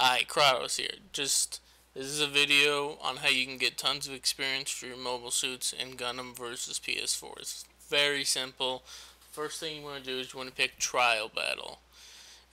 Hi, Kratos here. Just this is a video on how you can get tons of experience for your mobile suits in Gundam versus PS4. It's very simple. First thing you want to do is you want to pick Trial Battle.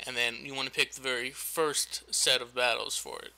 And then you want to pick the very first set of battles for it.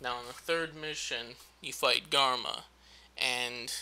Now on the third mission, you fight Garma. And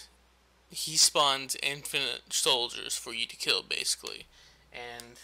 he spawns infinite soldiers for you to kill, basically. And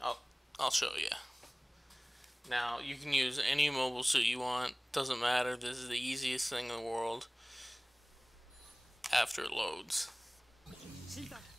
I'll, I'll show you. Now, you can use any mobile suit you want. Doesn't matter. This is the easiest thing in the world after it loads.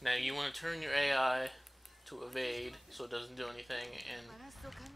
Now, you want to turn your AI to evade so it doesn't do anything. And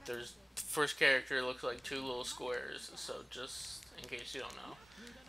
there's the first character looks like two little squares. So just in case you don't know.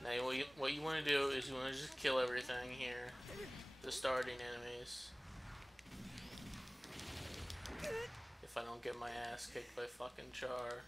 Now, what you, what you want to do is you want to just kill everything here. The starting enemies. If I don't get my ass kicked by fucking Char.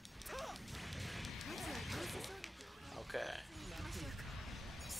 Okay.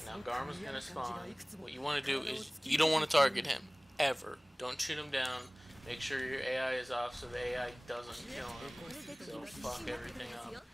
Now Garma's gonna spawn. What you want to do is you don't want to target him ever. Don't shoot him down. Make sure your AI is off so the AI doesn't kill him. So fuck everything up.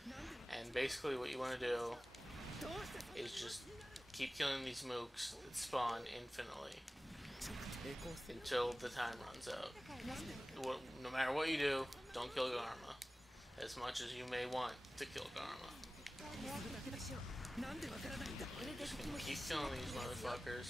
And basically what you want to do is just keep killing these mooks that spawn infinitely until the time runs out. No matter what you do, don't kill Garma. As much as you may want to kill Garma. Just keep killing these motherfuckers.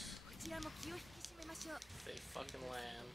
They fucking land.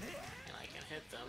And I can hit them.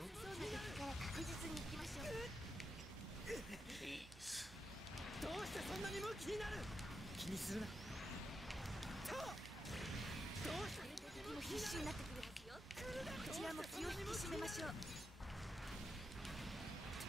しょう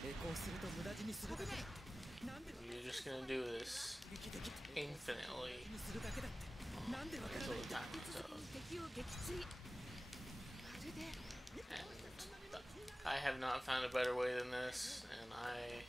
抵抗すると無駄死にするだけ You're just gonna do this infinitely until the time runs out. I have not found a better way than this, and I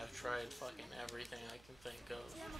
have tried fucking everything I can think of. And,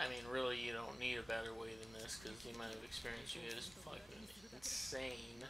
I mean, really, you don't need a better way than this, because the amount of experience you get is fucking insane.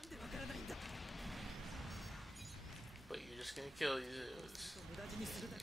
But you're just gonna kill these.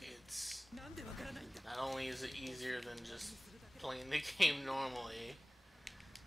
It's... Not only is it easier than just playing the game normally,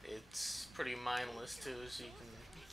it's pretty mindless too, so you can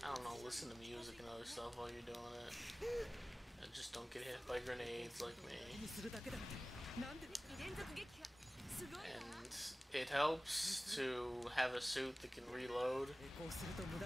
I don't know, listen to music and other stuff while you're doing it. And just don't get hit by grenades like me. And it helps to have a suit that can reload.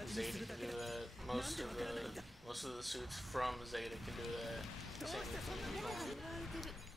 Zeta can do that. Most of the most of the suits from Zeta can do that. Same with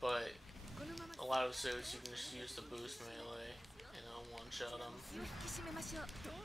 But a lot of suits you can just use the boost melee and I'll one shot them.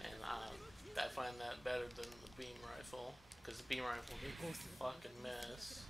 And uh, I find that better than the beam rifle, because the beam rifle is fucking mess.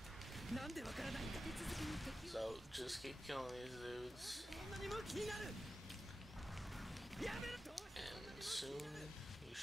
So just keep killing these dudes.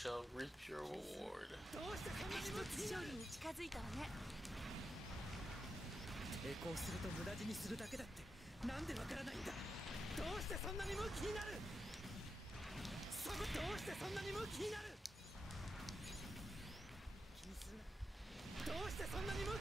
shall reap your reward. 一つ勝に近づ。成功すると無駄死にするだけだってなんでわからないんだ？どうしてそんなにも気になる？そこどうしてそんなにも気になる？気にするな。どうしてそんなにも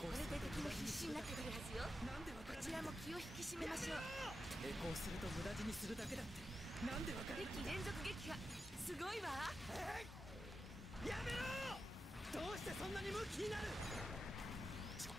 これで敵も必死になってくるはずよ。こちらも気を引き締めましょう。抵抗すると無駄死にするだけだって。なんでわかる？敵連続撃破。すごいわ。やめろ！どうしてそんなにムキになる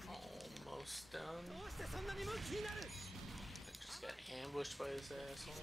？Almost done. どうしてそんなにムキになる？Got ambushed by this asshole.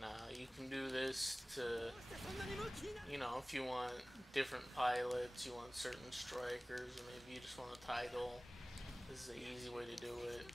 Nah, you can do this to, you know, if you want different pilots, you want certain strikers, or maybe you just want a title. This is an easy way to do it.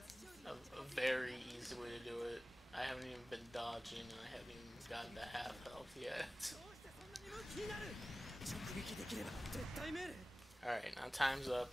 A, a very easy way to do it. I haven't even been dodging and I haven't even gotten to half health yet. Alright, now time's up.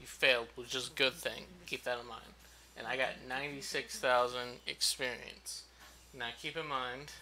You failed, which is a good thing. Keep that in mind. And I got 96,000 experience. Now keep in mind,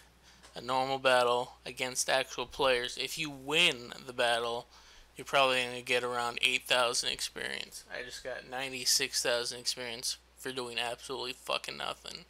a normal battle against actual players. If you win the battle, you're probably going to get around 8,000 experience. I just got 96,000 experience for doing absolutely fucking nothing.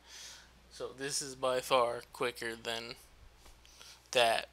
So this is by far quicker than that.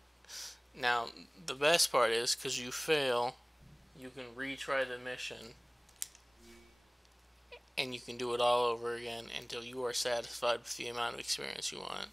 Now, the best part is because you fail, you can retry the mission and you can do it all over again until you are satisfied with the amount of experience you want.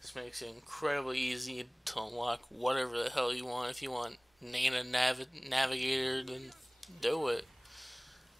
This makes it incredibly easy to unlock whatever the hell you want. If you want Nana Nav Navigator, then do it.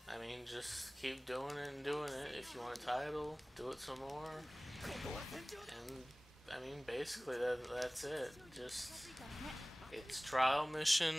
I mean, just keep doing it and doing it. If you want a title, do it some more. And, I mean, basically, that, that's it. Just, it's trial mission.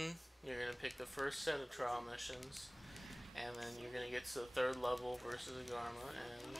You're going to pick the first set of trial missions and then you're gonna get to the third level versus a Garma, and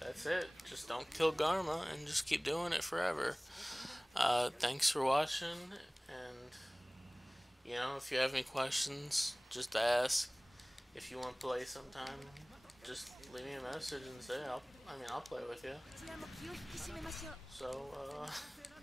that's it. Just don't kill Garma, and just keep doing it forever. Uh, thanks for watching, and you know, if you have any questions, just ask. If you want to play sometime, just leave me a message and say, I'll, I mean, I'll play with you. So, uh,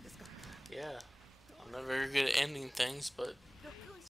yeah, I'm not very good at ending things, but